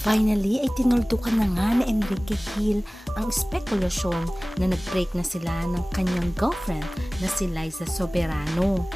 Finally ay tinuldukan na nga ni Enrique Hill ang spekulasyon na nag-break na sila ng kanyang girlfriend na si Liza Soberano.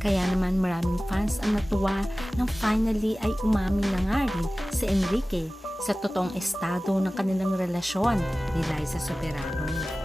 Kaya naman maraming fans ang natuwa nang finally ay umamin na nga rin si Enrique sa totoong estado ng kanilang relasyon ni Liza Soberano.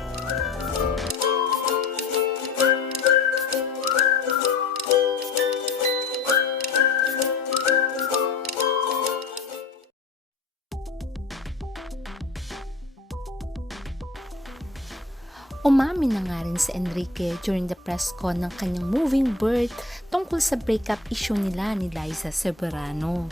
Umamin na nga rin si Enrique during the press con ng kanyang moving bird tungkol sa breakup issue nila ni Liza Soberano.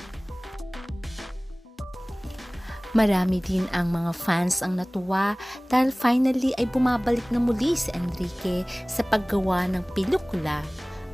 Marami din ang mga fans ang natuwa dahil finally ay bumabalik na muli si Enrique sa paggawa ng pelikula.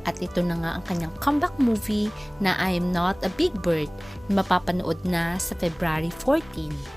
At ito na nga ang kanyang comeback movie na I Am Not a Big Bird na mapapanood na sa February 14.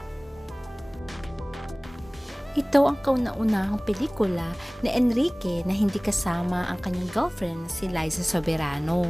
Ito ang kauna-unahang pelikula ni Enrique na hindi kasama ang kanyang girlfriend si Liza Soberano.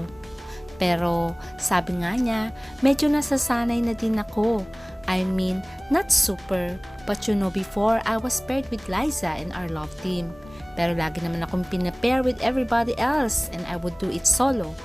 Pero sabi nga niya, medyo nasasanay na din ako. I mean, not super, but you know before I was paired with Liza and our love team. Pero lagi naman akong pinapair with everybody else and I would do it solo.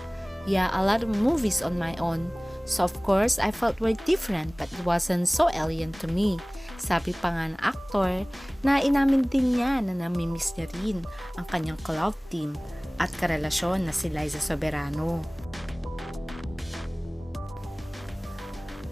Yeah, a lot of movies on my own. So of course, I felt we're different but it wasn't so alien to me. Sabi pa nga ng aktor na inamin din niya na namimiss niya rin ang kanyang club team at karelasyon na si Liza Soberano.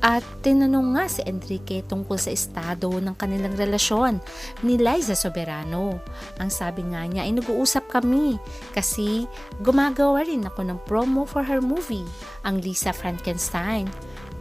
At tinanong nga si Enrique tungkol sa estado ng kanilang relasyon ni Liza Soberano. Ang sabi nga niya ay nag-uusap kami kasi gumagawa rin ako ng promo for her movie, ang Lisa Frankenstein.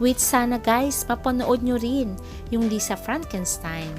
Which sana guys, mapanood nyo rin yung Lisa Frankenstein.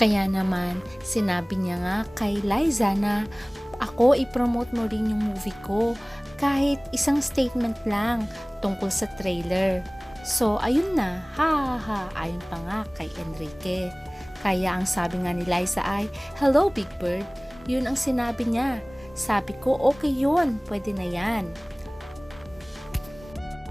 Kaya naman, sinabi niya nga kay Liza na ako i-promote mo rin yung movie ko kahit isang statement lang tungkol sa trailer. So, ayun na, ha ha ha, ayun pa nga kay Enrique. Kaya ang sabi nga ni Liza ay, Hello Big Bird, yun ang sinabi niya. Sabi ko, okay yun, pwede na yan.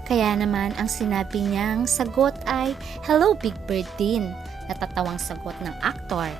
Kaya naman ang sinabi niyang sagot ay, Hello Big Bird din, natatawang sagot ng aktor.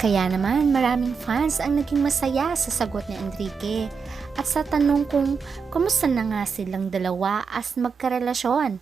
Kaya naman maraming fans ang naging masaya sa sagot ni Enrique at sa tanong kung kumusta na nga silang dalawa as magkarelasyon.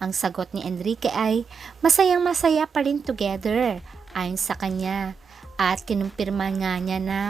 Ang sagot ni Enrique ay masayang masaya pa rin together ayon sa kanya at kinumpirma nga niya na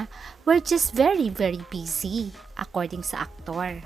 we're just very very busy according sa aktor.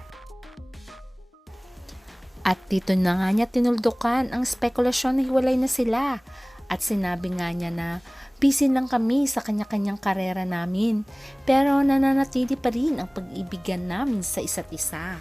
At dito na nga niya tinuldukan ang spekulasyon na hiwalay na sila at sinabi nga niya na busy lang kami sa kanya-kanyang karera namin pero nananatili pa rin ang pag-ibigan namin sa isa't isa.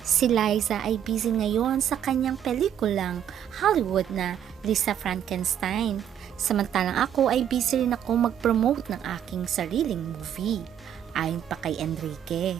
Si Liza ay busy ngayon sa kanyang pelikulang Hollywood na Lisa Frankenstein. Samantalang ako ay busy rin ako mag-promote ng aking sariling movie. Ayon pa kay Enrique.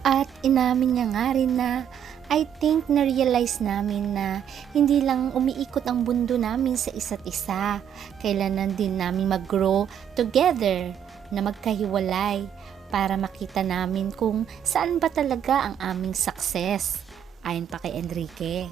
At inamin niya nga rin na I think na-realize namin na hindi lang umiikot ang mundo namin sa isa't isa. Kailangan din namin mag-grow together na magkahiwalay para makita namin kung saan ba talaga ang aming success. Ayon pa kay Enrique.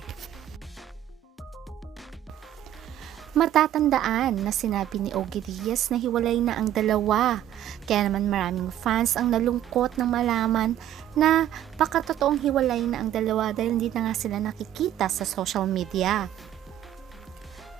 Matatandaan na sinabi ni Ogie Diaz na hiwalay na ang dalawa. Kaya naman maraming fans ang nalungkot ng malaman na baka totoong hiwalay na ang dalawa dahil hindi na nga sila nakikita sa social media.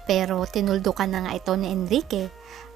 Pero tinuldukan na nga ito ni Enrique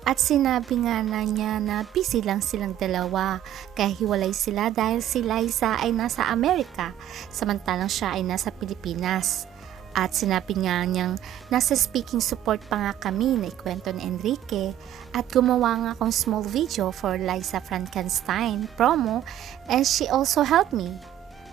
at sinabi nga na niya na busy lang silang dalawa kaya hiwalay sila dahil si Liza ay nasa Amerika samantalang siya ay nasa Pilipinas. At sinabi nga niyang nasa speaking support pa nga kami na ikwento ni Enrique at gumawa nga akong small video for Liza Frankenstein promo and she also helped me.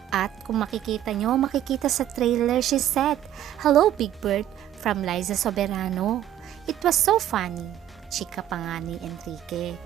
At kung makikita nyo, makikita sa trailer she said, Hello Big Bird from Liza Soberano. It was so funny. Chika pa nga ni Enrique.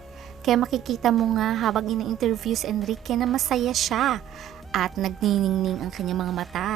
Kaya makikita mo nga habang ina-interview si Enrique na masaya siya at nagniningning ang kanyang mga mata.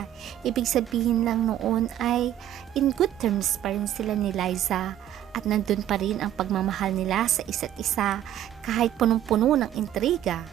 Ibig sabihin lang noon ay in good terms pa rin sila ni Liza at nandun pa rin ang pagmamahal nila sa isa't isa kahit punong-puno ng intriga.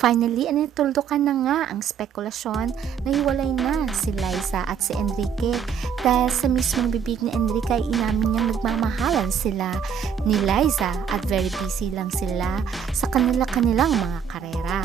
Finally, anituldukan na nga ang spekulasyon na hiwalay na si Liza at si Enrique dahil sa mismong bibig ni Enrique ay inamin niyang nagmamahalan sila ni Liza at very busy lang sila sa kanila-kanilang mga karera.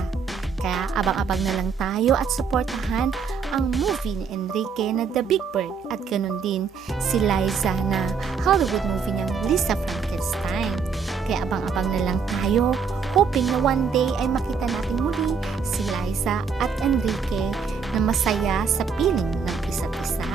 Kaya abang-abang na lang tayo at suportahan ang movie ni Enrique na The Big Bird at ganun din si Liza na Hollywood movie niyang Lisa Frankenstein. Kaya abang-abang na lang tayo hoping na one day ay makita natin muli si Liza at Enrique na masaya sa piling ng isa't isa.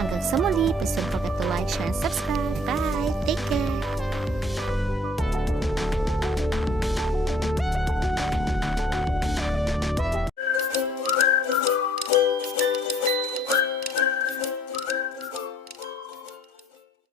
Hanggang sa muli, please don't forget to like, share, and subscribe. Bye! Take care!